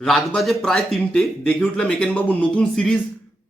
রাত বাজে প্রায় তিনটে, দেখে উঠলাম একেন বাবুর নতুন সিরিজ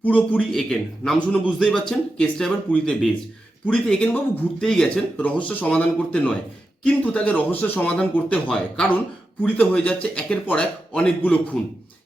পুরোপুরি একেন। নাম শুনে বুঝতেই পারছেন, কেসটা এবার পুরীতে বেস পুরীতে একেনবাবু ঘুরতেই গেছেন, রহস্য সমাধান করতে নয়। কিন্তু তাকে রহস্য সমাধান করতে হয়, কারণ পুরীতে হয়ে যাচ্ছে একের পর এক অনেকগুলো খুন।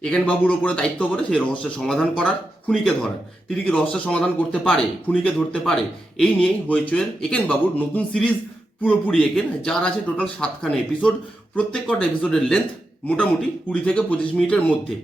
একেন বাবুর ওপরে দায়িত্ব পড়ে সেই রহস্যের সমাধান করার, খুনিকে ধরার। তিনি কি রহস্যের সমাধান করতে পারে, খুনিকে ধরতে পারে, এই নিয়েই হইচয়ের একেন বাবুর নতুন সিরিজ পুরোপুরি একেন, যার আছে টোটাল সাতখানা এপিসোড প্রত্যেক কটা এপিসোডের লেন্থ মোটামুটি কুড়ি থেকে পঁচিশ মিনিটের মধ্যে।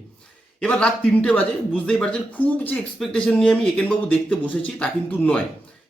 এবার রাত তিনটে বাজে, বুঝতেই পারছেন, খুব যে এক্সপেকটেশন নিয়ে আমি একেনবাবু দেখতে বসেছি তা কিন্তু নয়।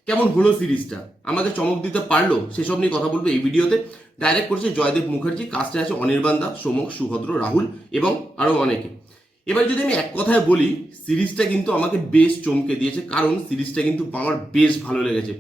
কেমন হলো সিরিজটা? আমাকে চমক দিতে পারল? সেসব নিয়ে কথা বলব এই ভিডিওতে। ডাইরেক্ট করছে জয়দেব মুখার্জি কাস্টে আছে অনির্বাণ দা সোমক, সুভদ্র, রাহুল এবং আরও অনেকে। এবার যদি আমি এক কথায় বলি, সিরিজটা কিন্তু আমাকে বেশ চমকে দিয়েছে, কারণ সিরিজটা কিন্তু আমার বেশ ভালো লেগেছে।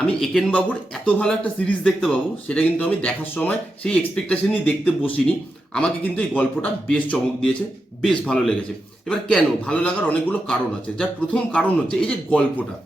আমি একেনবাবুর এত ভালো একটা সিরিজ দেখতে পাবো, সেটা কিন্তু আমি দেখার সময় সেই এক্সপেকটেশনই দেখতে বসিনি। আমাকে কিন্তু এই গল্পটা বেশ চমক দিয়েছে, বেশ ভালো লেগেছে। এবার কেন? ভালো লাগার অনেকগুলো কারণ আছে। যার প্রথম কারণ হচ্ছে এই যে গল্পটা।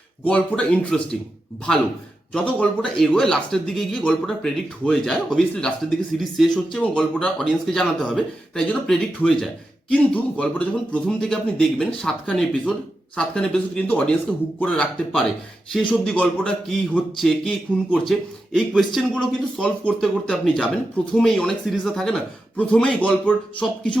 গল্পটা ইন্টারেস্টিং ভালো। যত গল্পটা এগোয়, লাস্টের দিকে গিয়ে গল্পটা প্রেডিক্ট হয়ে যায়। অবভিয়াসলি লাস্টের দিকে সিরিজ শেষ হচ্ছে এবং গল্পটা অডিয়েন্সকে জানাতে হবে, তাই জন্য প্রেডিক্ট হয়ে যায়। কিন্তু গল্পটা যখন প্রথম থেকে আপনি দেখবেন, সাতখানা এপিসোড সাতখানা এপিসোড কিন্তু অডিয়েন্সকে হুক করে রাখতে পারে। শেষ অবধি গল্পটা কি হচ্ছে, কে খুন করছে, এই কোয়েশ্চেনগুলো কিন্তু সলভ করতে করতে আপনি যাবেন। প্রথমেই অনেক সিরিজে থাকে না, প্রথমেই গল্পর সব কিছু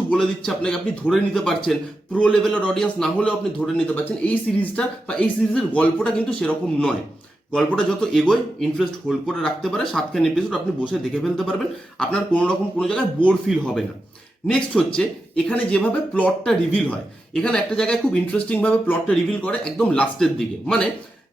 বলে দিচ্ছে আপনাকে, আপনি ধরে নিতে পারছেন। প্রো লেভেলের অডিয়েন্স না হলেও আপনি ধরে নিতে পারছেন। এই সিরিজটা বা এই সিরিজের গল্পটা কিন্তু সেরকম নয়। গল্পটা যত এগোয় ইন্টারেস্ট হোল্ড করে রাখতে পারে। সাতখান এপিসোড আপনি বসে দেখে ফেলতে পারবেন। আপনার কোনো রকম কোনো জায়গায় বোর ফিল হবে না। নেক্সট হচ্ছে, এখানে যেভাবে প্লটটা রিভিল হয়, এখানে একটা জায়গায় খুব ইন্টারেস্টিং ভাবে প্লটটা রিভিল করে একদম লাস্টের দিকে। মানে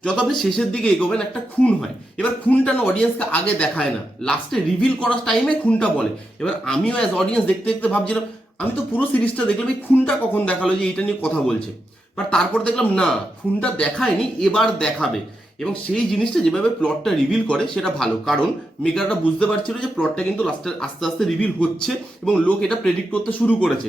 যত আপনি শেষের দিকে এগোবেন, একটা খুন হয়। এবার খুনটা না অডিয়েন্সকে আগে দেখায় না। লাস্টে রিভিল করার টাইমে খুনটা বলে। এবার আমিও অ্যাজ অডিয়েন্স দেখতে দেখতে ভাবছিলাম, আমি তো পুরো সিরিজটা দেখলাম, এই খুনটা কখন দেখাল যে এইটা নিয়ে কথা বলছে। বাট তারপর দেখলাম, না, খুনটা দেখায়নি, এবার দেখাবে। এবং সেই জিনিসটা যেভাবে প্লটটা রিভিল করে, সেটা ভালো। কারণ মেকাররা বুঝতে পারছিল যে প্লটটা কিন্তু লাস্টে আস্তে আস্তে রিভিল হচ্ছে এবং লোক এটা প্রেডিক্ট করতে শুরু করেছে।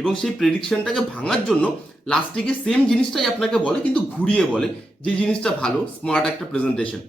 এবং সেই প্রেডিকশনটাকে ভাঙার জন্য লাস্টে গিয়ে সেম জিনিসটাই আপনাকে বলে, কিন্তু ঘুরিয়ে বলে যে জিনিসটা ভালো স্মার্ট একটা প্রেজেন্টেশন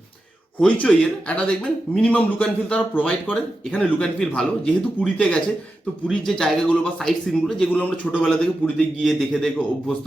হইচইয়ের একটা দেখবেন মিনিমাম লুক অ্যান্ড ফিল তারা প্রোভাইড করেন এখানে লুক অ্যান্ড ফিল ভালো। যেহেতু পুরীতে গেছে তো পুরীর যে জায়গাগুলো বা সাইট সিনগুলো যেগুলো আমরা ছোটোবেলা থেকে পুরীতে গিয়ে দেখে দেখে অভ্যস্ত,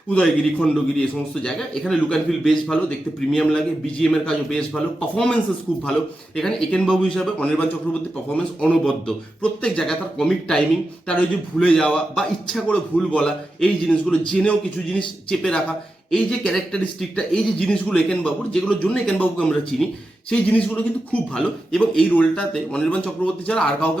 উদয়গিরি, খণ্ডগিরি এই সমস্ত জায়গা, এখানে লুক অ্যান্ড ফিল বেশ ভালো, দেখতে প্রিমিয়াম লাগে বিজিএম এর কাজও বেশ ভালো পারফরমেন্সেস খুব ভালো। এখানে একেনবাবু হিসাবে অনির্বাণ চক্রবর্তী পারফরমেন্স অনবদ্য। প্রত্যেক জায়গায় তার কমিক টাইমিং তার ওই যে ভুলে যাওয়া বা ইচ্ছা করে ভুল বলা, এই জিনিসগুলো, জেনেও কিছু জিনিস চেপে রাখা, এই যে ক্যারেক্টারিস্টিকটা এই যে জিনিসগুলো একেনবাবুর, যেগুলোর জন্য একেনবাবুকে আমরা চিনি সেই জিনিসগুলো কিন্তু খুব ভালো এবং এই রোলটাতে অনির্বাণ চক্রবর্তী ছাড়া আর কাউকে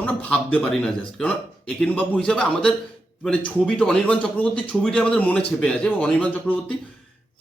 আমরা ভাবতে পারি না জাস্ট কারণ একেন বাবু হিসাবে আমাদের মানে ছবিটা, অনির্বাণ চক্রবর্তীর ছবিটা আমাদের মনে ছেপে আছে এবং অনির্বাণ চক্রবর্তী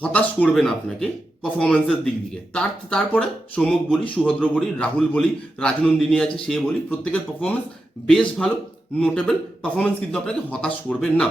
হতাশ করবে না আপনাকে পারফরমেন্সের দিক থেকে তার, তারপরে সৌমক বলি, সুভদ্র বলি, রাহুল বলি, রাজনন্দিনী আছে, সে বলি, প্রত্যেকের পারফরমেন্স বেশ ভালো নোটেবল পারফরমেন্স কিন্তু আপনাকে হতাশ করবে না।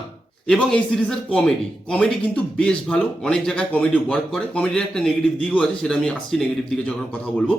এবং এই সিরিজের কমেডি কমেডি কিন্তু বেশ ভালো। অনেক জায়গায় কমেডি ওয়ার্ক করে। কমেডির একটা নেগেটিভ দিকও আছে, সেটা আমি আসছি নেগেটিভ দিকে যখন কথা বলব।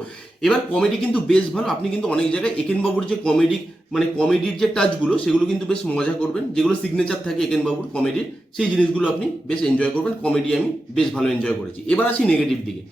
এবার কমেডি কিন্তু বেশ ভালো। আপনি কিন্তু অনেক জায়গায় একেনবাবুর যে কমেডি মানে কমেডির যে টাচগুলো সেগুলো কিন্তু বেশ মজা করবেন। যেগুলো সিগনেচার থাকে একেনবাবুর কমেডির সেই জিনিসগুলো আপনি বেশ এনজয় করবেন। কমেডি আমি বেশ ভালো এনজয় করেছি। এবার আসি নেগেটিভ দিকে।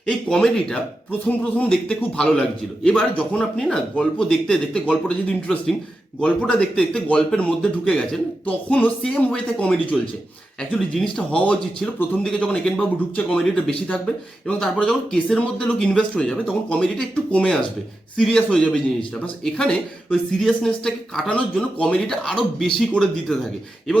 এই কমেডিটা প্রথম প্রথম দেখতে খুব ভালো লাগছিল। এবার যখন আপনি না গল্প দেখতে দেখতে গল্পটা যদি ইন্টারেস্টিং গল্পটা দেখতে দেখতে গল্পের মধ্যে ঢুকে গেছেন, তখনও সেম ওয়েতে কমেডি চলছে। অ্যাকচুয়ালি জিনিসটা হওয়া উচিত ছিল, প্রথম দিকে যখন একেনবাবু ঢুকছে কমেডিটা বেশি থাকবে এবং তারপরে যখন কেসের মধ্যে লোক ইনভেস্ট হয়ে যাবে, তখন কমেডিটা একটু কমে আসবে সিরিয়াস হয়ে যাবে জিনিসটা। বাস এখানে ওই সিরিয়াসনেসটাকে কাটানোর জন্য কমেডিটা আরও বেশি করে দিতে থাকে। এবং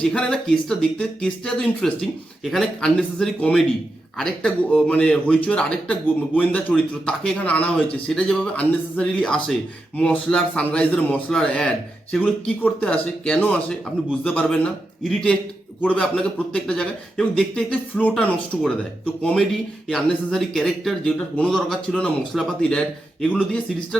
যেখানে না কেসটা দেখতে, কেসটা এত ইন্টারেস্টিং এখানে আননেসেসারি কমেডি আরেকটা মানে হইচয়ের আরেকটা গোয়েন্দা চরিত্র তাকে এখানে আনা হয়েছে। সেটা যেভাবে আননেসেসারিলি আসে, মশলার সানরাইজের মশলার অ্যাড সেগুলো কি করতে আসে, কেন আসে, আপনি বুঝতে পারবেন না। ইরিটেট করবে আপনাকে প্রত্যেকটা জায়গায় এবং দেখতে দেখতে ফ্লোটা নষ্ট করে দেয়। তো কমেডি এই আননেসেসারি ক্যারেক্টার যেটা কোনো দরকার ছিল না, মশলাপাতি অ্যাড এগুলো দিয়ে সিরিজটা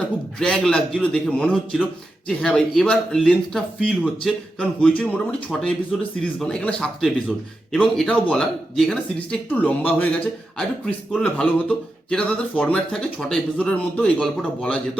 না খুব ড্র্যাগ লাগছিল দেখে মনে হচ্ছিল যে হ্যাঁ ভাই, এবার লেন্থটা ফিল হচ্ছে, কারণ হইচই মোটামুটি ছটা এপিসোডের সিরিজ বানায়, এখানে সাতটা এপিসোড এবং এটাও বলার যে এখানে সিরিজটা একটু লম্বা হয়ে গেছে, আর একটু ক্রিস্প করলে ভালো হতো, যেটা তাদের ফরম্যাট থাকে, ছটা এপিসোডের মধ্যেও এই গল্পটা বলা যেত।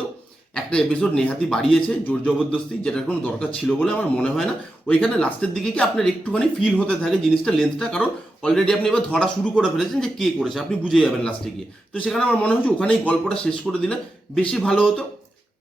একটা এপিসোড নেহাতি বাড়িয়েছে, জোর জবরদস্তি, যেটার কোনো দরকার ছিল বলে আমার মনে হয় না। ওইখানে লাস্টের দিকে কি আপনার একটুখানি ফিল হতে থাকে জিনিসটা লেন্থটা কারণ অলরেডি আপনি এবার ধরা শুরু করে ফেলেছেন যে কে করেছে, আপনি বুঝে যাবেন লাস্টে গিয়ে। তো সেখানে আমার মনে হচ্ছে ওখানেই গল্পটা শেষ করে দিলে বেশি ভালো হতো।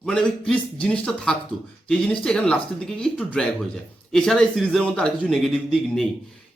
মানে ওই ক্রিস জিনিসটা থাকতো। যে জিনিসটা এখানে লাস্টের দিকে গিয়ে একটু ড্র্যাগ হয়ে যায়। এছাড়া এই সিরিজের মধ্যে আর কিছু নেগেটিভ দিক নেই।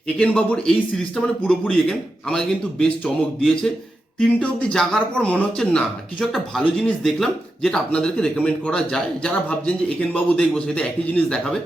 একেন বাবুর এই সিরিজটা মানে পুরোপুরি একেন আমাকে কিন্তু বেশ চমক দিয়েছে। তিনটে অবধি জাগার পর মনে হচ্ছে, না, কিছু একটা ভালো জিনিস দেখলাম যেটা আপনাদেরকে রেকমেন্ড করা যায়। যারা ভাবছেন যে একেন বাবু দেখব, সেটা একই জিনিস দেখাবে।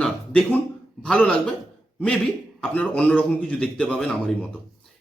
না, দেখুন, ভালো লাগবে। মেবি আপনারা অন্যরকম কিছু দেখতে পাবেন আমারই মতো।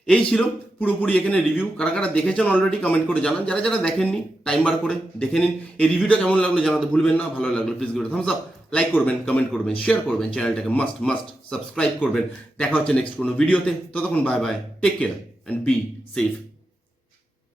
এই ছিল পুরোপুরি এখানে রিভিউ কারা কারা দেখেছেন অলরেডি কমেন্ট করে জানান। যারা যারা দেখেননি টাইম বার করে দেখে নিন। এই রিভিউটা কেমন লাগল জানাতে ভুলবেন না। ভালো লাগল প্লিজ করে থামস আপ লাইক করবেন কমেন্ট করবেন শেয়ার করবেন চ্যানেলটাকে মাস্ট মাস্ট সাবস্ক্রাইব করবেন। দেখা হচ্ছে নেক্সট কোনো ভিডিওতে ততক্ষণ bye bye take care and be safe